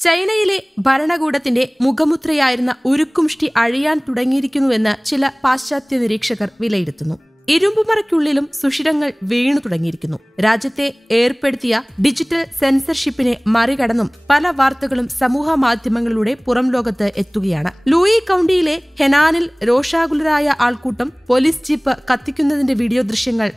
ചൈനയിലെ ഭരണകൂടത്തിന്റെ മുഖമുദ്രയായിരുന്ന ഉരുക്കുമുഷ്ടി അഴിയാൻ തുടങ്ങിയിരിക്കുന്നുവെന്ന് ചില പാശ്ചാത്യ നിരീക്ഷകർ വിലയിരുത്തുന്നു. ഇരുമ്പുമറയ്ക്കുള്ളിലും സുഷിരങ്ങൾ വീണു തുടങ്ങിയിരിക്കുന്നു. രാജ്യത്തെ ഏർപ്പെടുത്തിയ ഡിജിറ്റൽ സെൻസർഷിപ്പിനെ മറികടന്നും പല വാർത്തകളും സമൂഹ മാധ്യമങ്ങളിലൂടെ പുറം ലോകത്ത് എത്തുകയാണ്. ലൂയി കൌണ്ടിയിലെ ഹെനാനിൽ രോഷാകുലരായ ആൾക്കൂട്ടം പോലീസ് ജീപ്പ് കത്തിക്കുന്നതിന്റെ വീഡിയോ ദൃശ്യങ്ങൾ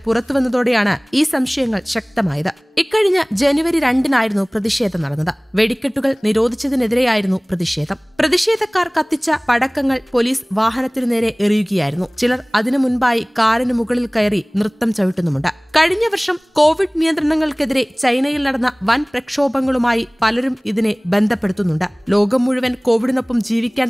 പുറത്തുവന്നതോടെയാണ് ഈ സംശയങ്ങൾ ശക്തമായത്. ഇക്കഴിഞ്ഞ ജനുവരി രണ്ടിനായിരുന്നു പ്രതിഷേധം നടന്നത്. വെടിക്കെട്ടുകൾ നിരോധിച്ചതിനെതിരെയായിരുന്നു പ്രതിഷേധം. പ്രതിഷേധക്കാർ കത്തിച്ച പടക്കങ്ങൾ പോലീസ് വാഹനത്തിനു നേരെ എറിയുകയായിരുന്നു. ചിലർ അതിനു മുൻപായി കാറിന് മുകളിൽ കയറി നൃത്തം ചവിട്ടുന്നുമുണ്ട്. കഴിഞ്ഞ വർഷം കോവിഡ് നിയന്ത്രണങ്ങൾക്കെതിരെ ചൈനയിൽ നടന്ന വൻ പ്രക്ഷോഭങ്ങളുമായി പലരും ഇതിനെ ബന്ധപ്പെടുത്തുന്നുണ്ട്. ലോകം മുഴുവൻ കോവിഡിനൊപ്പം ജീവിക്കാൻ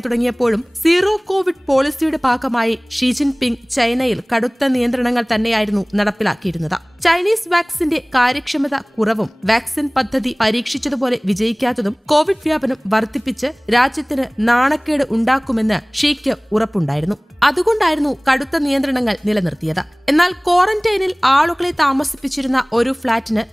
തുടങ്ങിയപ്പോഴും സീറോ കോവിഡ് പോളിസിയുടെ ഭാഗമായി ഷീ ജിൻപിങ് ചൈനയിൽ കടുത്ത നിയന്ത്രണങ്ങൾ തന്നെയായിരുന്നു നടപ്പിലാക്കിയിരുന്നത്. ചൈനീസ് വാക്സിന്റെ കാര്യക്ഷമത കുറവും വാക്സിൻ പദ്ധതി പരീക്ഷിച്ചതുപോലെ വിജയിക്കാത്തതും കോവിഡ് വ്യാപനം വർദ്ധിപ്പിച്ച് രാജ്യത്തിന് നാണക്കേട് ഉണ്ടാക്കുമെന്ന് ഷീക്ക് ഉറപ്പുണ്ടായിരുന്നു. അതുകൊണ്ടായിരുന്നു കടുത്ത നിയന്ത്രണങ്ങൾ നിലനിർത്തിയത്. എന്നാൽ ക്വാറന്റൈനിൽ ആളുകളെ താമസിപ്പിച്ചിരുന്ന ഒരു ഫ്ളാറ്റിന്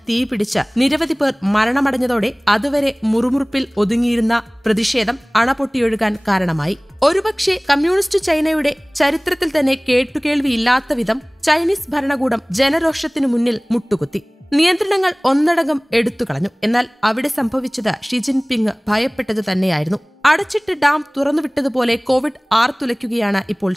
തീപിടിച്ച് നിരവധി പേർ മരണമടഞ്ഞതോടെ അതുവരെ മുറുമുറുപ്പിൽ ഒതുങ്ങിയിരുന്ന പ്രതിഷേധം അണപൊട്ടിയൊഴുകാൻ കാരണമായി. ഒരുപക്ഷെ കമ്മ്യൂണിസ്റ്റ് ചൈനയുടെ ചരിത്രത്തിൽ തന്നെ കേട്ടുകേൾവിയില്ലാത്ത വിധം ചൈനീസ് ഭരണകൂടം ജനരോഷത്തിനു മുന്നിൽ മുട്ടുകുത്തി. നിയന്ത്രണങ്ങൾ ഒന്നടങ്കം എടുത്തുകളഞ്ഞു എന്നാൽ അവിടെ സംഭവിച്ചത് ഷി ജിൻപിങ് ഭയപ്പെട്ടത് തന്നെയായിരുന്നു. അടച്ചിട്ട് ഡാം തുറന്നുവിട്ടതുപോലെ കോവിഡ് ആർത്തുലയ്ക്കുകയാണ് ഇപ്പോൾ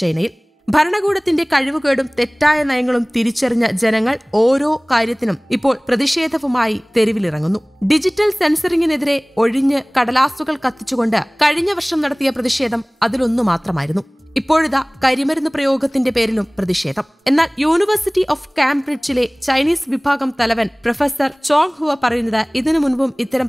ചൈനയിൽ. ഭരണകൂടത്തിന്റെ കഴിവുകേടും തെറ്റായ നയങ്ങളും തിരിച്ചറിഞ്ഞ ജനങ്ങൾ ഓരോ കാര്യത്തിനും ഇപ്പോൾ പ്രതിഷേധവുമായി തെരുവിലിറങ്ങുന്നു. ഡിജിറ്റൽ സെൻസറിങ്ങിനെതിരെ ഒഴിഞ്ഞ് കടലാസുകൾ കത്തിച്ചുകൊണ്ട് കഴിഞ്ഞ വർഷം നടത്തിയ പ്രതിഷേധം അതിലൊന്നു മാത്രമായിരുന്നു. ഇപ്പോഴിതാ കരിമരുന്ന് പ്രയോഗത്തിന്റെ പേരിലും പ്രതിഷേധം. എന്നാൽ യൂണിവേഴ്സിറ്റി ഓഫ് കാംബ്രിഡ്ജിലെ ചൈനീസ് വിഭാഗം തലവൻ പ്രൊഫസർ ചോങ് ഹുവ പറയുന്നത് ഇതിനു മുൻപും ഇത്തരം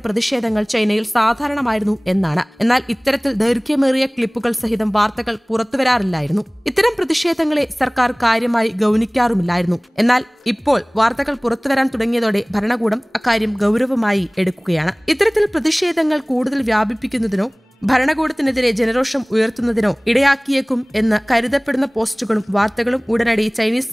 പ്രതിഷേധങ്ങൾ ചൈനയിൽ സാധാരണമായിരുന്നു എന്നാണ്. എന്നാൽ ഇത്തരത്തിൽ ദൈർഘ്യമേറിയ ക്ലിപ്പുകൾ സഹിതം വാർത്തകൾ പുറത്തുവരാറില്ലായിരുന്നു. ഇത്തരം പ്രതിഷേധങ്ങളെ സർക്കാർ കാര്യമായി ഗൗനിക്കാറുമില്ലായിരുന്നു. എന്നാൽ ഇപ്പോൾ വാർത്തകൾ പുറത്തുവരാൻ തുടങ്ങിയതോടെ ഭരണകൂടം അക്കാര്യം ഗൗരവമായി എടുക്കുകയാണ്. ഇത്തരത്തിൽ പ്രതിഷേധങ്ങൾ കൂടുതൽ വ്യാപിപ്പിക്കുന്നതിനോ ഭരണകൂടത്തിനെതിരെ ജനരോഷം ഉയർത്തുന്നതിനോ ഇടയാക്കിയേക്കും എന്ന് കരുതപ്പെടുന്ന പോസ്റ്റുകളും വാർത്തകളും ഉടനടി ചൈനീസ്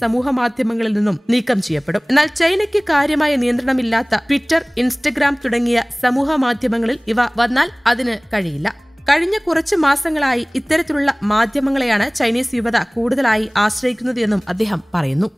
സമൂഹ മാധ്യമങ്ങളിൽ നിന്നും നീക്കം ചെയ്യപ്പെടും. എന്നാൽ ചൈനയ്ക്ക് കാര്യമായ നിയന്ത്രണമില്ലാത്ത ട്വിറ്റർ ഇൻസ്റ്റഗ്രാം തുടങ്ങിയ സമൂഹ മാധ്യമങ്ങളിൽ ഇവ വന്നാൽ അതിന് കഴിയില്ല. കഴിഞ്ഞ കുറച്ച് മാസങ്ങളായി ഇത്തരത്തിലുള്ള മാധ്യമങ്ങളെയാണ് ചൈനീസ് യുവത കൂടുതലായി ആശ്രയിക്കുന്നത് എന്നും അദ്ദേഹം പറയുന്നു.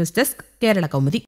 News desk Kerala Kaumudi.